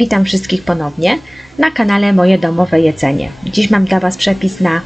Witam wszystkich ponownie na kanale Moje Domowe Jedzenie. Dziś mam dla Was przepis na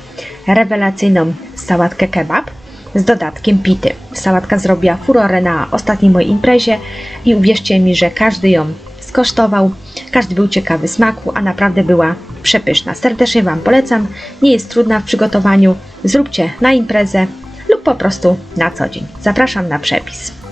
rewelacyjną sałatkę kebab z dodatkiem pity. Sałatka zrobiła furorę na ostatniej mojej imprezie i uwierzcie mi, że każdy ją skosztował, każdy był ciekawy smaku, a naprawdę była przepyszna. Serdecznie Wam polecam, nie jest trudna w przygotowaniu, zróbcie na imprezę lub po prostu na co dzień. Zapraszam na przepis.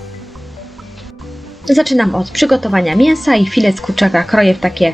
Zaczynam od przygotowania mięsa i filet z kurczaka kroję w takie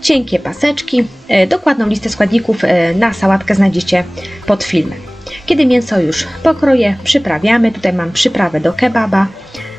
cienkie paseczki. E, Dokładną listę składników e, na sałatkę znajdziecie pod filmem. Kiedy mięso już pokroję, przyprawiamy. Tutaj mam przyprawę do kebaba,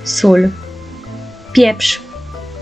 sól, pieprz,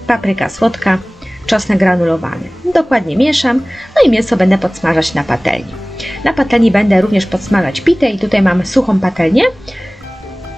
papryka słodka, czosnek granulowany. Dokładnie mieszam, no i mięso będę podsmażać na patelni. Na patelni będę również podsmażać pitę i tutaj mam suchą patelnię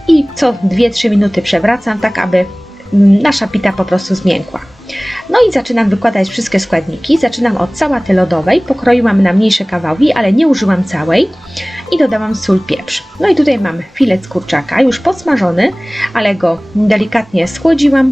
i co 2-3 minuty przewracam, tak aby nasza pita po prostu zmiękła. No i zaczynam wykładać wszystkie składniki. Zaczynam od sałaty lodowej, pokroiłam na mniejsze kawałki, ale nie użyłam całej i dodałam sól, pieprz. No i tutaj mam filet kurczaka, już podsmażony, ale go delikatnie schłodziłam,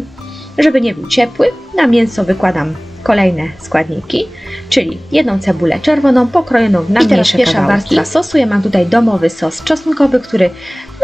żeby nie był ciepły. Na mięso wykładam kolejne składniki, czyli jedną cebulę czerwoną pokrojoną na I teraz pierwsza kawałki. warstwa sosu. Ja mam tutaj domowy sos czosnkowy, który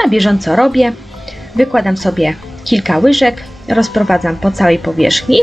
na bieżąco robię. Wykładam sobie kilka łyżek, rozprowadzam po całej powierzchni.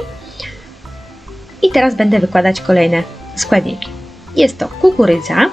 I teraz będę wykładać kolejne składniki. Jest to kukurydza.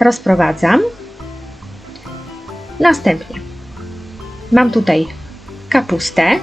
Rozprowadzam. Następnie mam tutaj kapustę.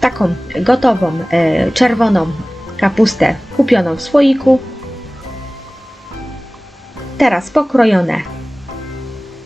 Taką gotową, e, czerwoną kapustę kupioną w słoiku. Teraz pokrojone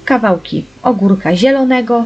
kawałki ogórka zielonego.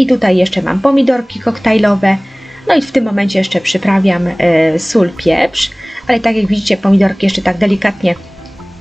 I tutaj jeszcze mam pomidorki koktajlowe. No i w tym momencie jeszcze przyprawiam e, sól, pieprz, ale tak jak widzicie pomidorki jeszcze tak delikatnie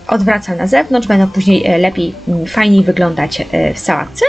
odwracam na zewnątrz, będą później e, lepiej, mm, fajniej wyglądać e, w sałatce.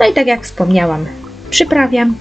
No i tak jak wspomniałam, przyprawiam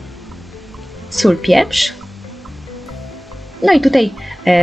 sól, pieprz. No i tutaj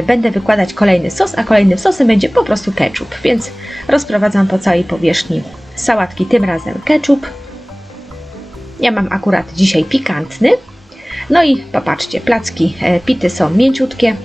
będę wykładać kolejny sos, a kolejnym sosem będzie po prostu ketchup, więc rozprowadzam po całej powierzchni sałatki, tym razem ketchup. Ja mam akurat dzisiaj pikantny. No i popatrzcie, placki e, pity są mięciutkie.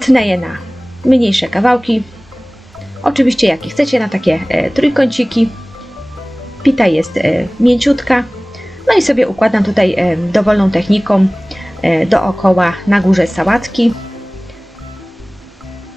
Tnę je na mniejsze kawałki. Oczywiście jakie chcecie, na takie e, trójkąciki. Pita jest e, mięciutka. No i sobie układam tutaj dowolną techniką dookoła na górze sałatki.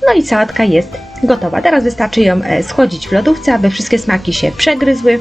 No i sałatka jest gotowa. Teraz wystarczy ją schłodzić w lodówce, aby wszystkie smaki się przegryzły.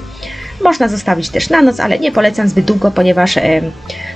Można zostawić też na noc, ale nie polecam zbyt długo, ponieważ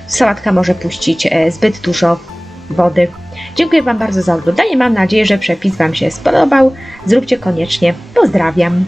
sałatka może puścić e, zbyt dużo wody. Dziękuję Wam bardzo za oglądanie. Mam nadzieję, że przepis Wam się spodobał. Zróbcie koniecznie. Pozdrawiam.